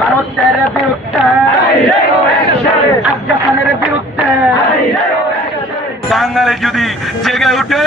ভারতের বিরুদ্ধে। আফগানের বিরুদ্ধে। বাঙালি যদি জেগে উঠে,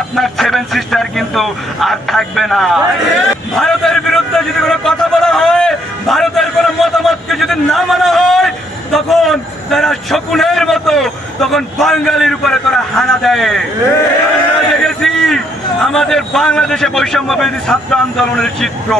আপনার সেভেন সিস্টার কিন্তু আর থাকবে না। ভারতের বিরুদ্ধে যদি কোনো কথা বলা হয়, ভারতের কোনো মতামতকে যদি না মানা হয়, তখন তারা শকুনের মতো, তখন বাঙালির উপরে তারা হানা দেয়। আমাদের বাংলাদেশে বৈষম্য বিরোধী ছাত্র আন্দোলনের চিত্র।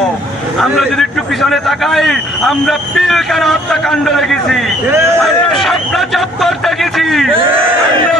আমরা যদি একটু পিছনে তাকাই, আমরা পিলকানা হত্যাকাণ্ড দেখেছি। আমরা চত্বর দেখেছি।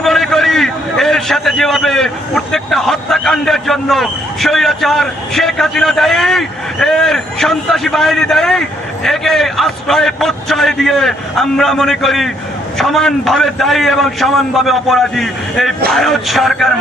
মনে করি, এর সাথে যেভাবে প্রত্যেকটা হত্যাকাণ্ডের জন্য স্বৈরাচার শেখ হাসিনা দেয়, এর সন্ত্রাসী বাহিনী দেয়, একে আশ্রয় প্রশ্রয় দিয়ে আমরা মনে করি, সমানভাবে দায়ী এবং সমানভাবে অপরাধী এই ভারত সরকার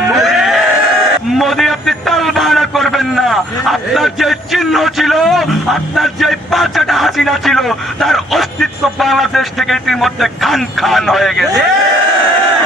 মোদী আপনি তাল বাহানা করবেন না আপনার যে চিহ্ন ছিল, আপনার যে পাঁচটা হাসিনা ছিল, তার অস্তিত্ব বাংলাদেশ থেকে ইতিমধ্যে খান খান হয়ে গেছে।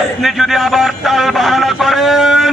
আপনি যদি আবার তাল বাহানা করেন,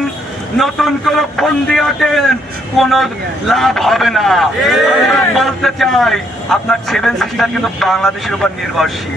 নতুন কোন ফন্দি আটেন কোন লাভ হবে না। বলতে চাই, আপনার সেভেন সিস্টার কিন্তু বাংলাদেশের উপর নির্ভরশীল।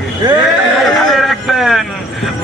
রাখবেন,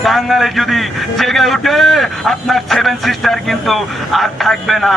বাঙালি যদি জেগে উঠে আপনার সেভেন সিস্টার কিন্তু আর থাকবে না।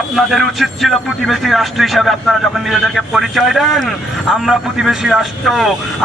আপনাদের উচিত ছিল প্রতিবেশী রাষ্ট্র হিসাবে আপনারা যখন নিজেদেরকে পরিচয় দেন, আমরা প্রতিবেশী রাষ্ট্র।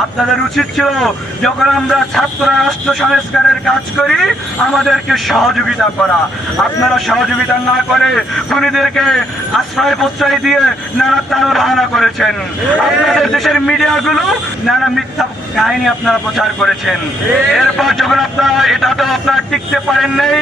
আপনাদের উচিত ছিল যখন আমরা ছাত্ররা রাষ্ট্র সংস্কারের কাজ করি, আমাদেরকে সহযোগিতা করা। আপনারা সহযোগিতা না করে খুনিদেরকে আশ্রয় প্রশ্রয় দিয়ে নানা তানো বাহানা করেছেন। আপনাদের দেশের মিডিয়াগুলো নানা মিথ্যা কাহিনী আপনারা প্রচার করেছেন। এরপর যখন আপনারা এটা তো আপনারা টিকতে পারেন নাই,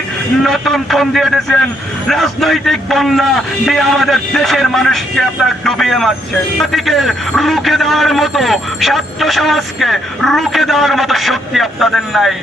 নতুন ফোন দিয়ে দিয়েছেন, রাজনৈতিক বন্যা দিয়ে আমাদের দেশের মানুষকে আপনারা ডুবিয়ে মারছেন। জাতিকে রুখে দেওয়ার মতো ছাত্র সমাজকে রুখে দেওয়ার মতো শক্তি আপনাদের নাই।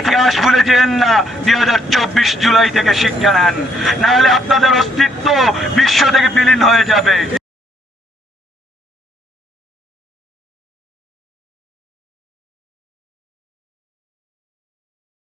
ইতিহাস ভুলে যেন না দুই হাজার চব্বিশ জুলাই থেকে শিক্ষা নেন। নাহলে আপনাদের অস্তিত্ব বিশ্ব থেকে বিলীন হয়ে যাবে।